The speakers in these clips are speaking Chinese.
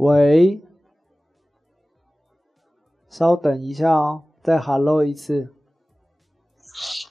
喂，稍等一下哦，再 hello 一次。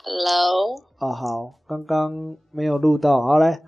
Hello，啊，好，刚刚没有录到，好来，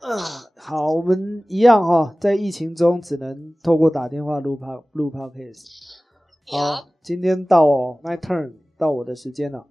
嗯、好，我们一样哈、在疫情中只能透过打电话录 p 录 podcast。好，今天到哦，my turn，到我的时间了。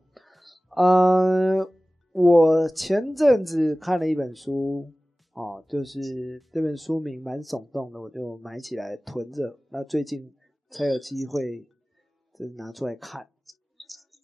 呃，我前阵子看了一本书，哦，就是这本书名蛮耸动的，我就买起来囤着。那最近才有机会，就拿出来看。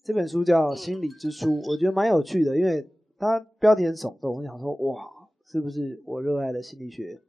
这本书叫《心理之书》，我觉得蛮有趣的，因为它标题很耸动。我想说，哇，是不是我热爱的心理学？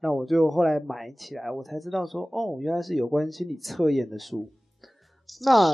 那我就后来买起来，我才知道说，哦，原来是有关心理测验的书。那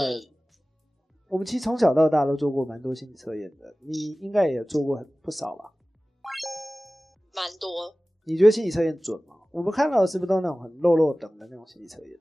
我们其实从小到大都做过蛮多心理测验的，你应该也做过很不少吧？蛮多。你觉得心理测验准吗？我们看到的是不是都那种很肉肉等的那种心理测验？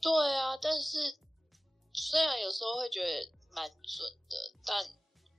对啊，但是虽然有时候会觉得蛮准的，但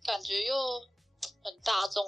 感觉又很大众，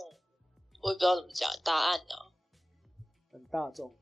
我也不知道怎么讲答案呢、很大众，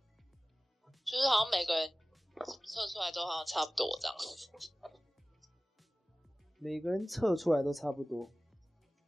就是好像每个人测出来都好像差不多这样子。每个人测出来都差不多。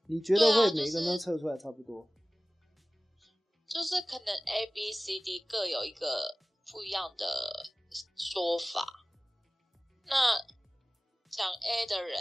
你觉得会每个人都测出来差不多？就是可能 A、B、C、D 各有一个不一样的说法。那讲 A 的人，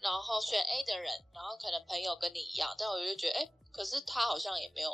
然后选 A 的人，然后可能朋友跟你一样，但我就觉得，哎，可是他好像也没有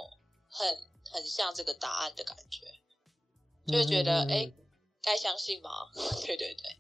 很很像这个答案的感觉，就会觉得，嗯哎、该相信吗？对对对，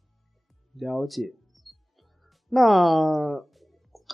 了解。那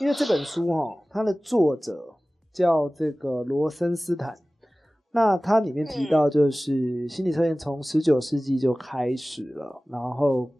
因为这本书哈、它的作者叫这个罗森斯坦，那它里面提到就是心理测验从十九世纪就开始了，然后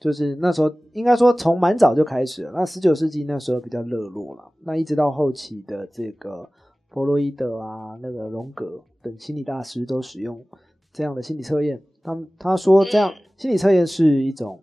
就是那时候应该说从蛮早就开始了。那十九世纪那时候比较热络了，那一直到后期的这个弗洛伊德啊、那个荣格等心理大师都使用这样的心理测验。他们他说这样嗯心理测验是一种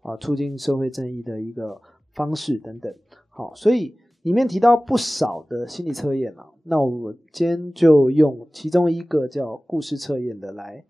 啊促进社会正义的一个方式等等。好，所以里面提到不少的心理测验啊，那我今天就用其中一个叫故事测验的来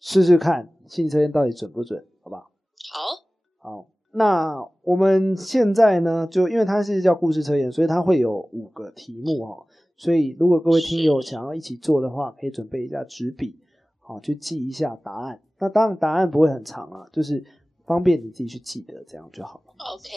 试试看心理测验到底准不准，好不好？好，好，那我们现在呢，就因为它是叫故事测验，所以它会有五个题目哈、所以如果各位听友想要一起做的话，可以准备一下纸笔，好去记一下答案。那当然答案不会很长啊，就是方便你自己去记得，这样就好了。OK，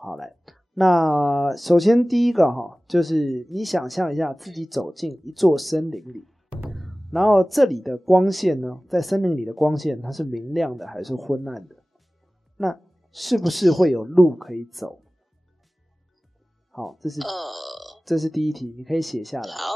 好，来，那首先第一个哈，就是你想象一下自己走进一座森林里，然后这里的光线呢，在森林里的光线它是明亮的还是昏暗的？那是不是会有路可以走？好，这是呃，这是第一题，你可以写下来。好，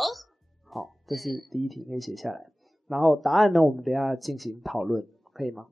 好，这是第一题，你可以写下来。然后答案呢，我们等一下进行讨论，可以吗？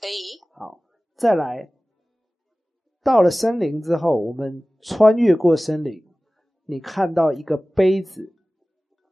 可以，好，再来，到了森林之后，我们穿越过森林，你看到一个杯子，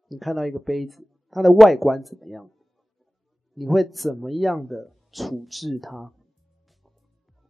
你看到一个杯子，它的外观怎么样？你会怎么样的处置它？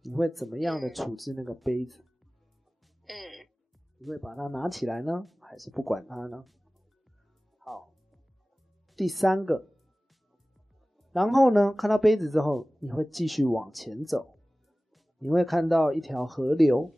你会怎么样的处置那个杯子？嗯，你会把它拿起来呢，还是不管它呢？好，第三个，然后呢，看到杯子之后，你会继续往前走，你会看到一条河流。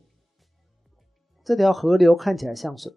这条河流看起来像什么？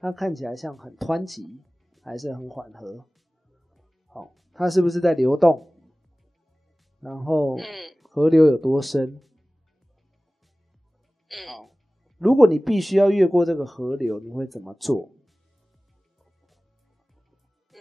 它看起来像很湍急，还是很缓和？好，它是不是在流动？然后嗯，河流有多深？嗯，好，如果你必须要越过这个河流，你会怎么做？嗯，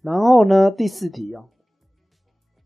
然后呢，第四题哦，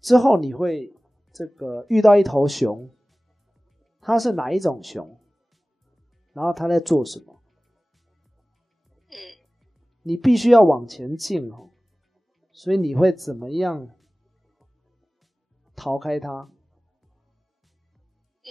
之后你会这个遇到一头熊，它是哪一种熊？然后它在做什么？嗯，你必须要往前进哦，所以你会怎么样逃开它？嗯，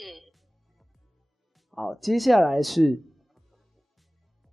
好，接下来是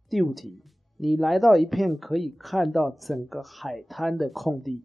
第五题。你来到一片可以看到整个海滩的空地，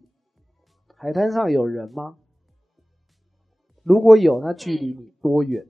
海滩上有人吗？如果有，那距离你多远？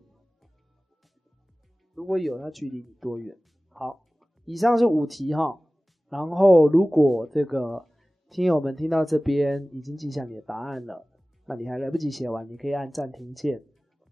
如果有，那距离你多远？好，以上是五题哈。然后，如果这个听友们听到这边已经记下你的答案了，那你还来不及写完，你可以按暂停键，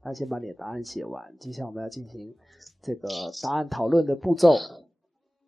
那先把你的答案写完。接下来我们要进行这个答案讨论的步骤。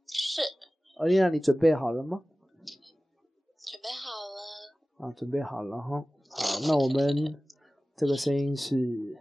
是欧丽娜，你准备好了吗？准备好了。啊，准备好了哈。好，那我们这个声音是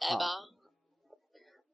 来吧。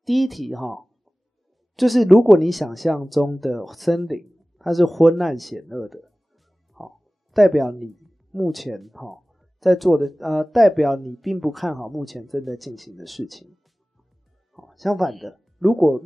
第一题哈，就是如果你想象中的森林它是昏暗险恶的，好，代表你目前哈在做的呃，代表你并不看好目前正在进行的事情。好，相反的，如果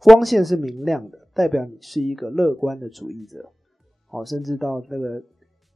光线是明亮的，代表你是一个乐观的主义者。好，甚至到那个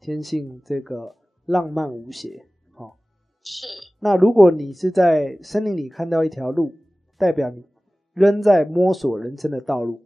天性这个浪漫无邪。好，是。那如果你是在森林里看到一条路，代表你仍在摸索人生的道路。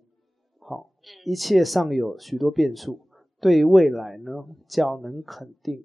好，一切尚有许多变数。对未来呢，较能肯定、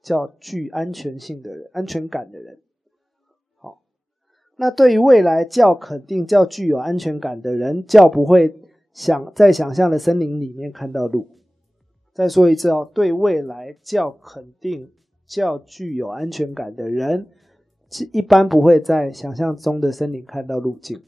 较具安全性的人、安全感的人。好，那对于未来较肯定、较具有安全感的人，较不会想在想象的森林里面看到路。再说一次哦，对未来较肯定、较具有安全感的人，一般不会在想象中的森林看到路径。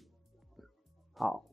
好，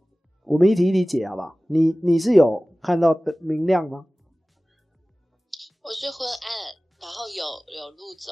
我们一题一题解，好不好？你你是有看到的明亮吗？我是昏暗，然后有有路走。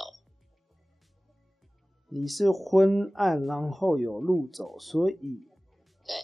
你是昏暗，然后有路走，所以对。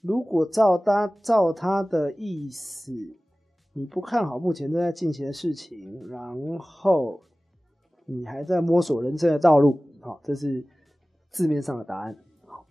如果照他照他的意思。你不看好目前正在进行的事情，然后你还在摸索人生的道路，好，这是字面上的答案。好，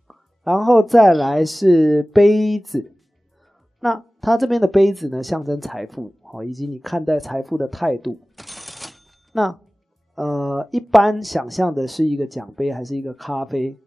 然后再来是杯子，那它这边的杯子呢，象征财富，好，以及你看待财富的态度。那呃，一般想象的是一个奖杯还是一个咖啡？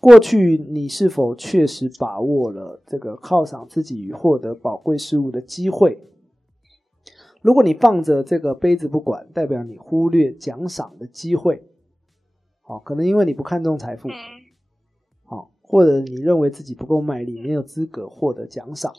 过去你是否确实把握了这个犒赏自己与获得宝贵事物的机会？如果你放着这个杯子不管，代表你忽略奖赏的机会。好，可能因为你不看重财富，好，或者你认为自己不够卖力，没有资格获得奖赏。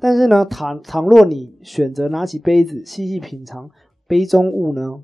但是呢，倘倘若你选择拿起杯子细细品尝杯中物呢，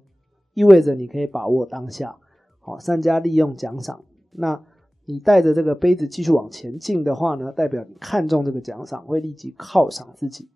意味着你可以把握当下，好，善加利用奖赏。那你带着这个杯子继续往前进的话呢，代表你看中这个奖赏，会立即犒赏自己。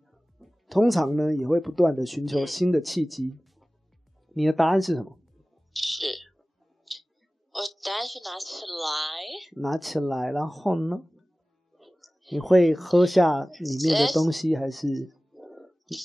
通常呢，也会不断的寻求新的契机。你的答案是什么？是，我答案是拿起来。拿起来，然后呢？你会喝下里面的东西，还是？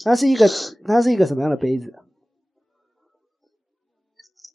它是一个，它是一个什么样的杯子？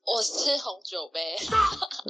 我是红酒杯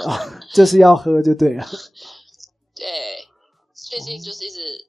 啊，就是要喝就对了。对，最近就是一直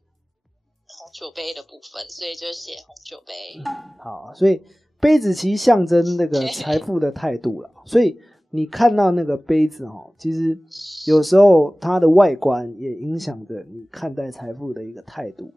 红酒杯的部分，所以就写红酒杯。好，所以杯子其实象征那个财富的态度了。所以你看到那个杯子哦，其实有时候它的外观也影响着你看待财富的一个态度。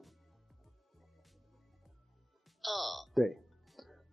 嗯，对。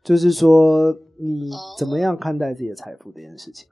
就是说，你怎么样看待自己的财富这件事情，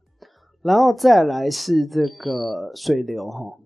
然后再来是这个水流哈，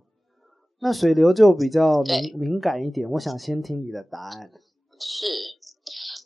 那水流就比较敏敏感一点。我想先听你的答案。是，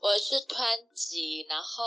我是湍急，然后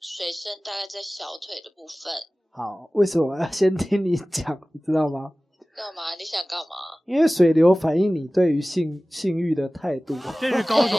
水深大概在小腿的部分。好，为什么要先听你讲？你知道吗？干嘛？你想干嘛？因为水流反映你对于性性欲的态度。这是高手。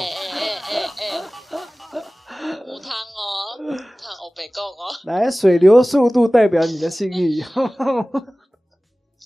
无汤哦，汤欧北贡哦。来，水流速度代表你的性欲。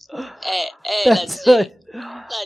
哎 哎，冷静，冷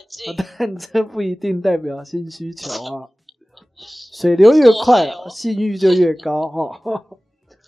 静。但这不一定代表性需求啊。水流越快，性欲就越高哈。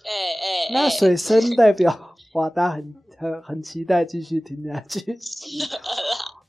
哎哎，那水深代表哇，大家很很很期待继续听下去。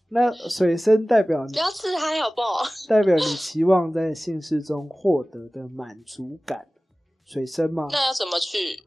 那水深代表你不要自嗨好不好？代表你期望在性事中获得的满足感。水深吗？那要怎么去？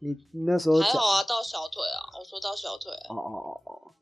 你那时候还好啊，到小腿啊。我说到小腿。哦哦哦哦。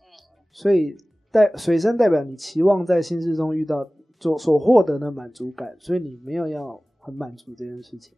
嗯。所以代水深代表你期望在性事中遇到所所获得的满足感，所以你没有要很满足这件事情。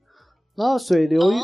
然后水流越，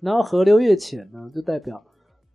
然后河流越浅呢，就代表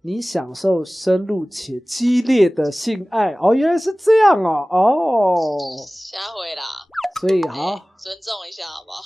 你享受深入且激烈的性爱。哦，原来是这样哦，哦，下回啦，所以哎好，尊重一下好不好？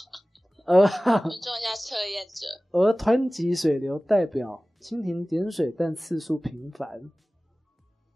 呃尊重一下测验者。而湍急水流代表蜻蜓点水，但次数频繁，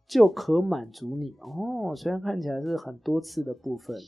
就可满足你哦。虽然看起来是很多次的部分，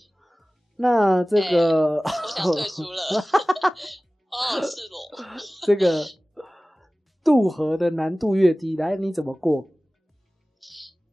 那这个、我想退出了，我好赤裸。这个渡河的难度越低，来你怎么过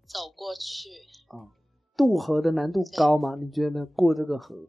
走过去，啊？渡河的难度高吗？你觉得呢？过这个河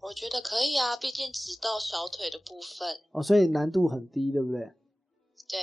我觉得可以啊，毕竟只到小腿的部分。哦，所以难度很低，对不对？对，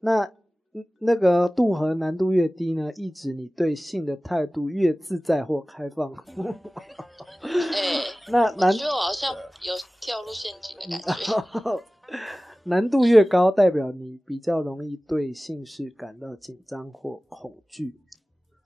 那嗯那个渡河难度越低呢，意指你对性的态度越自在或开放。哎、那难我觉得我好像有跳入陷阱的感觉。难度越高，代表你比较容易对性事感到紧张或恐惧。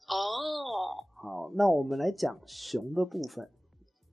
哦，好，那我们来讲熊的部分。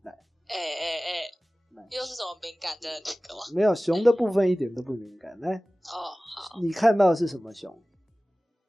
来哎哎来哎，又是什么敏感的那个吗？没有熊的部分一点都不敏感。来，哦，好，你看到的是什么熊？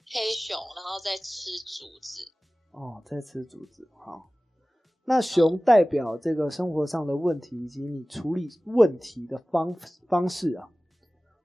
黑熊，然后再吃竹子。哦，在吃竹子。好，那熊代表这个生活上的问题以及你处理问题的方方式啊。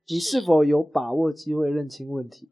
你是否有把握机会认清问题？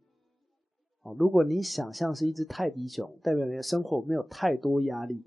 哦，如果你想象是一只泰迪熊，代表你的生活没有太多压力。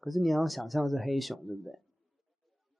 可是你要想象的是黑熊，对不对？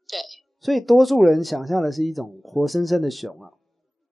对。所以多数人想象的是一种活生生的熊啊。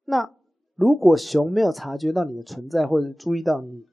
那如果熊没有察觉到你的存在，或者注意到你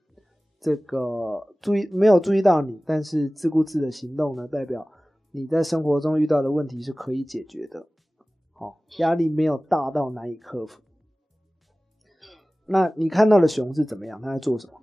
这个注意没有注意到你，但是自顾自的行动呢，代表你在生活中遇到的问题是可以解决的。好、压力没有大到难以克服。那你看到的熊是怎么样？它在做什么？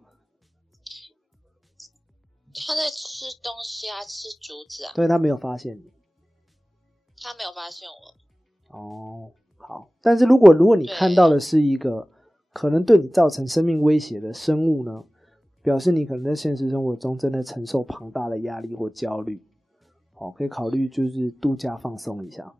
它在吃东西啊，吃竹子啊，对，它没有发现你。他没有发现我。哦，好。但是如果如果你看到的是一个可能对你造成生命威胁的生物呢，表示你可能在现实生活中正在承受庞大的压力或焦虑。哦，可以考虑就是度假放松一下。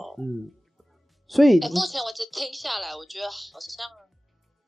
哦，嗯，所以哎、目前为止听下来，我觉得好像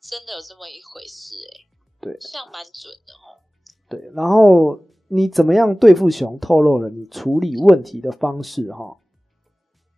真的有这么一回事、哎，对像蛮准的哦。对，然后你怎么样对付熊，透露了你处理问题的方式哈。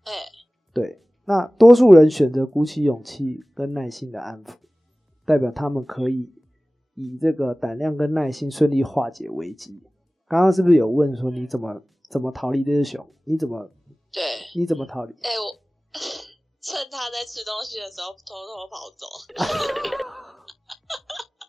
哎、对，那多数人选择鼓起勇气跟耐心的安抚，代表他们可以以这个胆量跟耐心顺利化解危机。刚刚是不是有问说你怎么怎么逃离这只熊？你怎么对，你怎么逃离？哎、我趁他在吃东西的时候偷偷跑走。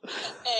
哎、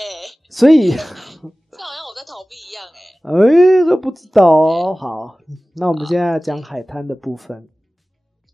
所以，这好像我在逃避一样、哎，哎，这不知道哦。好，那我们现在要讲海滩的部分。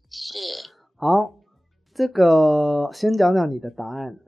是好，这个先讲讲你的答案。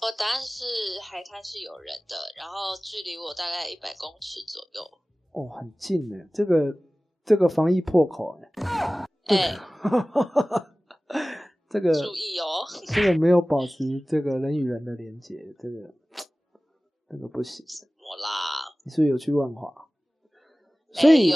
我答案是海滩是有人的，然后距离我大概一百公尺左右。哦，很近呢，这个这个防疫破口哎，哎、这个注意哦。这个没有保持这个人与人的连接，这个这个不行。你是不是有去万华？所以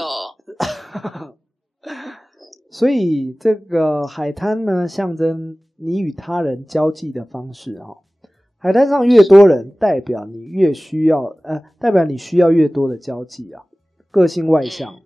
所以这个海滩呢，象征你与他人交际的方式哈、海滩上越多人，代表你越需要呃，代表你需要越多的交际啊。个性外向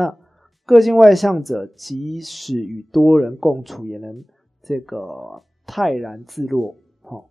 那个性外向者，即使与多人共处，也能这个泰然自若哈、哦。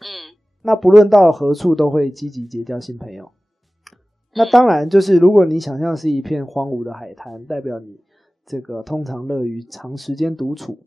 嗯，那不论到何处，都会积极结交新朋友。那当然，就是如果你想象是一片荒芜的海滩，代表你这个通常乐于长时间独处。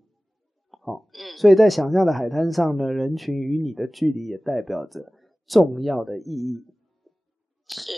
好、嗯，所以在想象的海滩上呢，人群与你的距离也代表着重要的意义。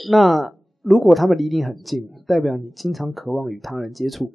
那如果他们离你很近，代表你经常渴望与他人接触；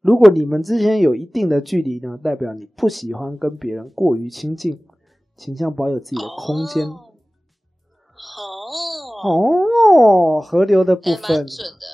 如果你们之间有一定的距离呢，代表你不喜欢跟别人过于亲近，倾向保有自己的空间。哦，哦，哦，河流的部哎，分蛮，准的，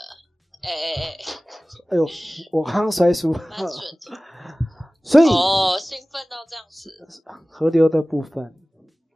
哎哎哎，哎呦，我刚刚摔书。所以哦，兴奋到这样子，河流的部分，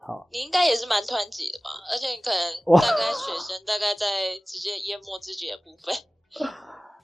好，你应该也是蛮湍急的嘛，而且你可能大概水深大概在直接淹没自己的部分。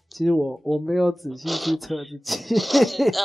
其实我我没有仔细去测自己，嗯，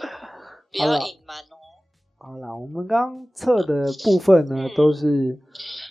不要隐瞒哦。好啦，我们刚测的部分呢，都是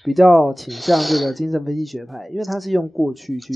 比较倾向这个精神分析学派，因为它是用过去去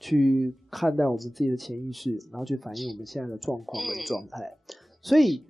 去看待我们自己的潜意识，然后去反映我们现在的状况跟状态。所以，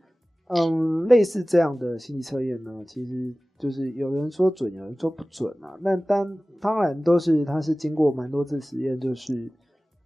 嗯，类似这样的心理测验呢，其实就是有人说准，有人说不准啊。那当当然都是它是经过蛮多次实验，就是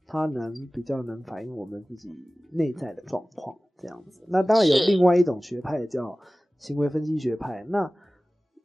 它能比较能反映我们自己内在的状况。这样子，那当然有另外一种学派叫行为分析学派。那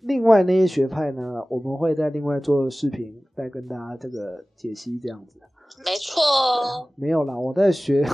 另外那些学派呢，我们会在另外做视频再跟大家这个解析。这样子，没错。没有啦，我在学，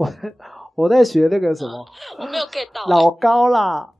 我 我在学那个什么，我没有 get 到老高啦。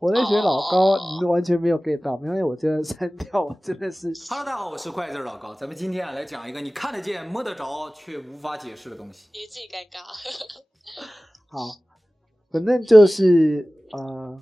我在学老高，你们完全没有 get 到，没关系，我真的删掉。我真的是。Hello，大家好，我是怪字老高。咱们今天啊来讲一个你看得见、摸得着却无法解释的东西。你自己尴尬。好，反正就是呃，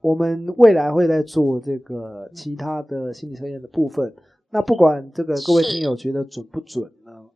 我们未来会在做这个其他的心理测验的部分。那不管这个各位听友觉得准不准呢，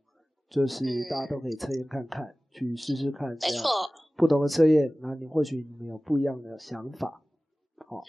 就是大家都可以测验看看，去试试看。没错，不同的测验，那你或许你们有不一样的想法。好，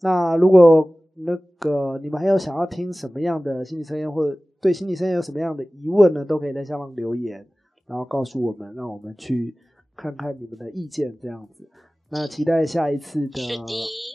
那如果那个你们还有想要听什么样的心理测验，或者对心理测验有什么样的疑问呢，都可以在下方留言，然后告诉我们，让我们去。看看你们的意见，这样子，那期待下一次的，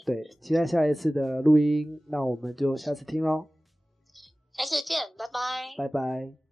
对，期待下一次的录音，那我们就下次听喽，下次见，拜拜，拜拜。